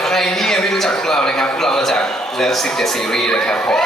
ผื่อใครที่ยังไม่รู้จักพวกเรานะครับ พวกเรามาจาก Love Sick The Series นะครับผม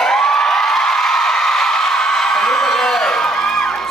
ไปรู้กันเลย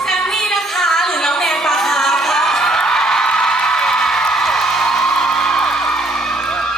แซมมี่นะคะ หรือน้องแนนปลาคาร์ฟค่ะ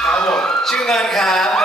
ครับผมชื่อเงินครับเงินเอิ้นนะค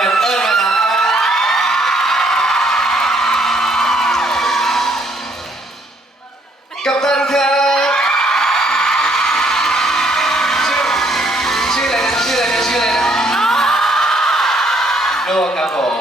รับ โน่ครับผม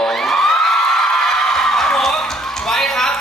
ครับผมไว้ครับ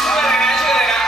ชื่ออะไรนะชื่ออะไรนะ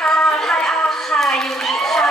ค่ะไทยอาค่ะยูริค่ะ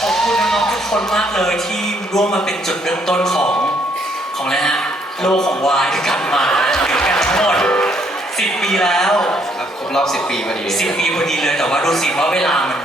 ขอบคุณน้องๆทุกคนมากเลยที่ร่วมมาเป็นจุดเริ่มต้นของของอะไรฮะโลกของวายด้วยกันมา แล้วครับครบรอบ 10 ปีพอดี10ปีพอดีเลยแต่ว่าดูสิว่าเวลามัน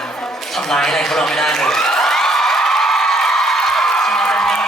ทำร้ายอะไรพวกเราไม่ได้เลยใช่ไหมจันนี่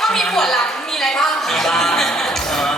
ก็มีปวดหลัง มีอะไรบ้าง มีบ้างเออ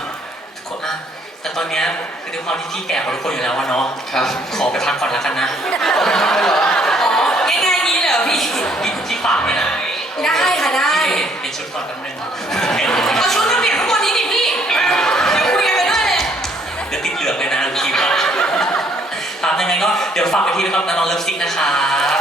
ทุกคนอะแต่ตอนเนี้ยคือด้วยความที่พี่แก่กว่าทุกคนอยู่แล้วอะเนาะครับ ขอไปพักก่อนแล้วกันนะอ๋อ ไปที่นะครับน้องๆเลิฟซิกนะครับ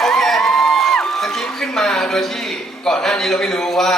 โอเคสคริปต์ขึ้นมาโดยที่ก่อนหน้านี้เราไม่รู้ว่า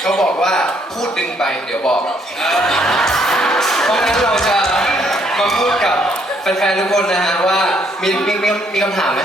เขาบอกว่าพูดดึงไปเดี๋ยวบอก เพราะฉะนั้นเราจะมาพูดกับแฟนๆทุกคนนะฮะว่ามีมีมีมีคำถามไหม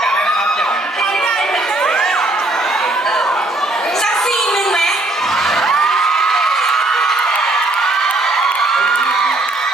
อย่างไรนะครับอย่างไร สักซีนหนึ่งไหม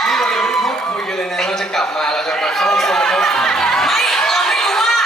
นี่เรายังไม่พูดคุยกันเลยนะเราจะกลับมาเราจะมาเข้าโซนเขา ไม่ เราไม่รู้ว่า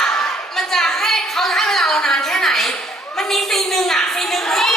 มันจะให้เขาจะให้เวลาเรานานแค่ไหน มันมีซีนหนึ่งอะซีนหนึ่งที่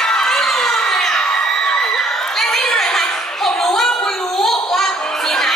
จำไม่ลืมเลยอะเล่นให้ดูหน่อยไหมผมรู้ว่าคุณรู้ว่าซีนไหน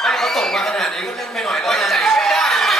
ไม่เขาส่งมาขนาดนี้ก็เล่นไปหน่อยแล้ว ไว้ นะ ใจไม่ได้เลย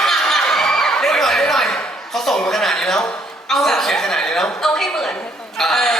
เล่นหน่อยเล่นหน่อยเขาส่ งมาขนาดนี้แล้วเอาแบบเขียนขนาดนี้แล้วเอาให้เหมือนอะเออ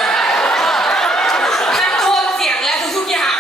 ทั้งโทนเสียงและทุกๆอย่าง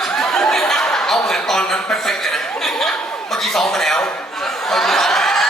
เอาเหมือนตอนนั้นเป๊ะๆเลยนะเมื่อกี้ซ้อมมาแล้วเมื่อกี้ซ้อมมาแล้ว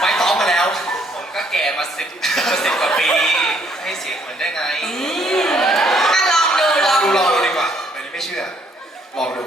ไว้ซ้อมมาแล้ว ผมก็แก่มาสิบมาสิบกว่าปี ให้เสียงเหมือนได้ไง อืมอะลองดูลองดูดูลองดูดีกว่าอันนี้ไม่เชื่อ ลองดู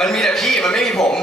มันมีแต่พี่ มันไม่มีผม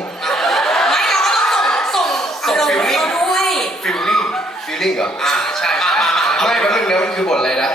ไม่เราก็ต้องส่งส่ง ส่ง อารมณ์ feeling เขาด้วย ฟีลลิ่งฟี ลลิ่งเหรอ อ่าใช่ใช่มามามาไม่แป๊บนึงนะมันคือบทอะไรนะ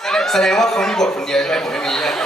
แสดงแสดงว่าเขามีบทคนเดียวใช่ไหมผมไม่มีใช่ไหม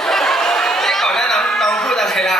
ไอ้ก่อนหน้านั้นน้องพูดอะไรล่ะ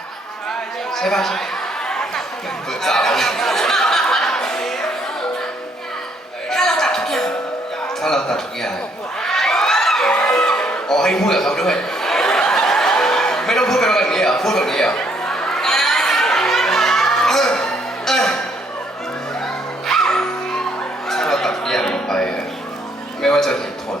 จะเหตุผล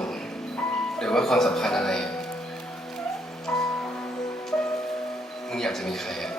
หรือว่าความสำคัญอะไร มึงอยากจะมีใครอะ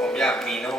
ผมอยากมีโน่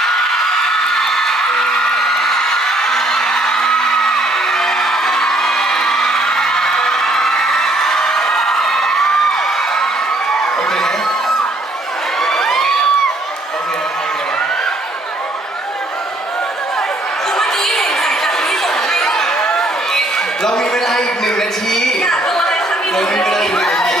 เรามีเวลาอีกหนึ่งนาที อยากดูอะไรคะมีเรามีเวลาอีกหนึ่งนาที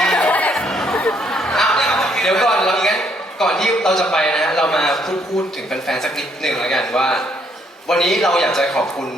อ้าวเดี๋ยวก่อนเรางั้นก่อนที่เราจะไปนะฮะเรามาพูดพูดถึงแฟนๆสักนิดหนึ่งแล้วกันว่า วันนี้เราอยากจะขอบคุณ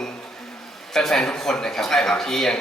แฟนๆทุกคนนะครับใช่ครับ ที่ยัง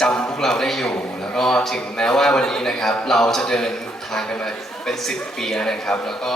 จำพวกเราได้อยู่ แล้วก็ถึงแม้ว่าวันนี้นะครับ เราจะเดินทางกันมาเป็นสิบปีแล้วนะครับ แล้วก็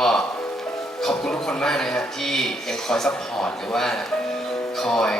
ขอบคุณทุกคนมากนะฮะที่ยังคอยซัพพอร์ตหรือว่าคอย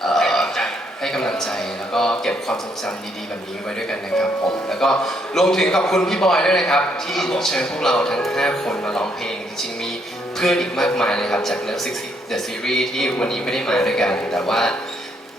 เอ่ให้อกำลังใจ ใให้กำลังใจแล้วก็เก็บความทรงจำดีๆ แบบนี้ไว้ด้วยกันนะครับผม แล้วก็รวมถึงขอบคุณพี่บอยด้วยนะครับ ที่เชิญพวกเราทั้ง 5 คนมาร้องเพลง จริงๆมีเพื่อนอีกมากมายเลยครับจาก Love Six The Series ที่วันนี้ไม่ได้มาด้วยกัน แต่ว่า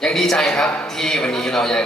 ยังดีใจครับที่วันนี้เรายัง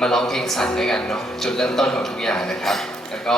มาร้องเพลงสั่นด้วยกันเนาะจุดเริ่มต้นของทุกอย่างนะครับ แล้วก็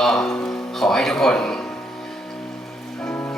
ขอให้ทุกคน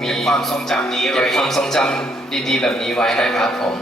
มีมีความทรงจำนี้เก็ไว้บความทรงจำดีๆ แบบนี้ไว้นะครับผม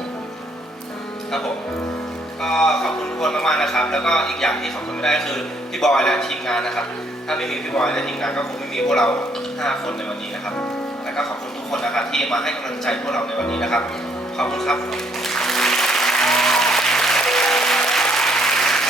ครับผม ก็ขอบคุณทุกคนมากๆนะครับ แล้วก็อีกอย่างที่ขอบคุณไม่ได้คือพี่บอยและทีมงานนะครับ ถ้าไม่มีพี่บอยและทีมงานก็คงไม่มีพวกเรา 5 คนในวันนี้นะครับ แล้วก็ขอบคุณทุกคนนะครับที่มาให้กำลังใจพวกเราในวันนี้นะครับ ขอบคุณครับ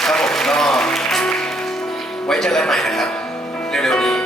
ครับผมก็ไว้เจอกันใหม่นะครับ เร็วๆนี้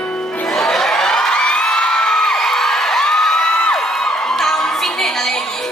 ตามฟิตเนสอะไรอย่างงี้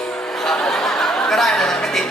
ครับผมก็ได้นะครับไม่ติด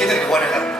คิดถึ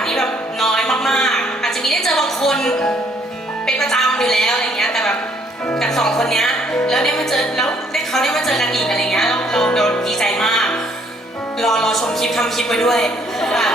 แบบนี้แบบน้อยมากๆ อาจจะมีได้เจอบางคนเป็นประจำอยู่แล้วอะไรเงี้ย แต่แบบกับสองคนเนี้ยแล้วได้มาเจอแล้วได้เขาได้มาเจอกันอีกอะไรเงี้ยเราเราดีใจมาก รอรอชมคลิปทำคลิปไว้ด้วยค่ะ